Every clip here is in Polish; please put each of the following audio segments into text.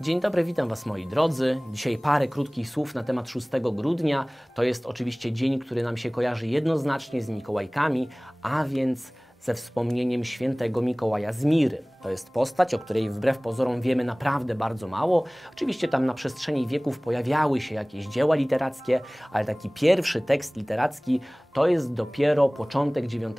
Dzień dobry, witam Was moi drodzy. Dzisiaj parę krótkich słów na temat 6 grudnia. To jest oczywiście dzień, który nam się kojarzy jednoznacznie z Mikołajkami, a więc ze wspomnieniem świętego Mikołaja z Miry. To jest postać, o której wbrew pozorom wiemy naprawdę bardzo mało. Oczywiście tam na przestrzeni wieków pojawiały się jakieś dzieła literackie, ale taki pierwszy tekst literacki to jest dopiero początek IX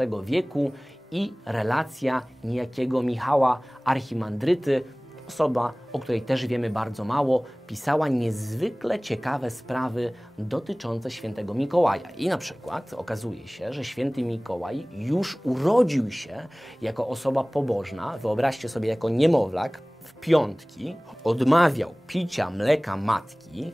wieku i relacja niejakiego Michała Archimandryty, osoba, o której też wiemy bardzo mało, pisała niezwykle ciekawe sprawy dotyczące świętego Mikołaja. I na przykład okazuje się, że święty Mikołaj już urodził się jako osoba pobożna, wyobraźcie sobie jako niemowlak, w piątki odmawiał picia mleka matki,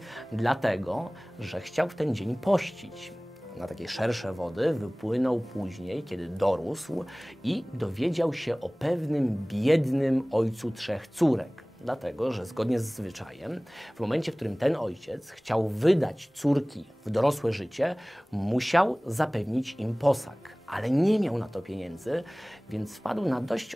dlatego że chciał w ten dzień pościć na takie szersze wody, wypłynął później, kiedy dorósł i dowiedział się o pewnym biednym ojcu trzech córek. Dlatego, że zgodnie z zwyczajem, w momencie, w którym ten ojciec chciał wydać córki w dorosłe życie, musiał zapewnić im posag, ale nie miał na to pieniędzy, więc wpadł na dość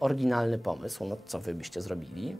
oryginalny pomysł. No, co wy byście zrobili?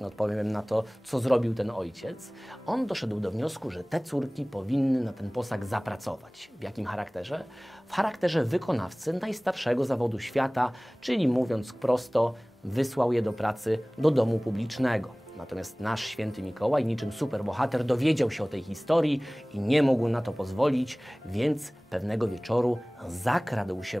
Odpowiem na to, co zrobił ten ojciec, on doszedł do wniosku, że te córki powinny na ten posag zapracować. W jakim charakterze? W charakterze wykonawcy najstarszego zawodu świata, czyli mówiąc prosto, wysłał je do pracy do domu publicznego. Natomiast nasz święty Mikołaj, niczym superbohater, dowiedział się o tej historii i nie mógł na to pozwolić, więc pewnego wieczoru zakradł się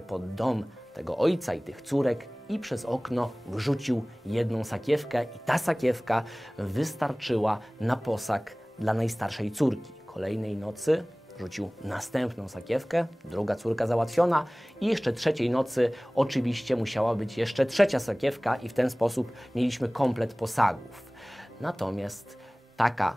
pod dom tego ojca i tych córek i przez okno wrzucił jedną sakiewkę i ta sakiewka wystarczyła na posag dla najstarszej córki. Kolejnej nocy rzucił następną sakiewkę, druga córka załatwiona i jeszcze trzeciej nocy oczywiście musiała być jeszcze trzecia sakiewka i w ten sposób mieliśmy komplet posagów. Natomiast taka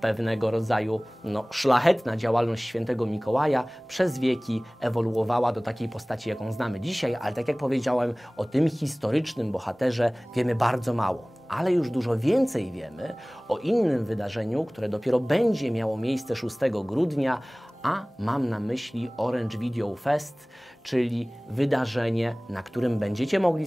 pewnego rodzaju no, szlachetna działalność świętego Mikołaja przez wieki ewoluowała do takiej postaci, jaką znamy dzisiaj, ale tak jak powiedziałem, o tym historycznym bohaterze wiemy bardzo mało. Ale już dużo więcej wiemy o innym wydarzeniu, które dopiero będzie miało miejsce 6 grudnia, a mam na myśli Orange Video Fest, czyli wydarzenie, na którym będziecie mogli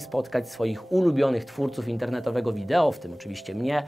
spotkać swoich ulubionych twórców internetowego wideo, w tym oczywiście mnie,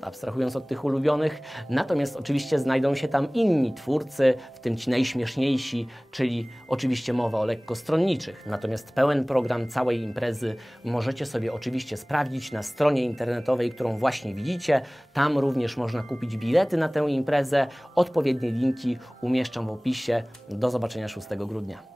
abstrahując od tych ulubionych. Natomiast oczywiście znajdą się tam inni twórcy, w tym ci najśmieszniejsi, czyli oczywiście mowa o lekkostronniczych. Natomiast pełen program całej imprezy możecie sobie oczywiście sprawdzić na stronie internetowej, którą właśnie widzicie. Tam również można kupić bilety na tę imprezę. Odpowiednie linki umieszczam w opisie. Do zobaczenia 6 grudnia.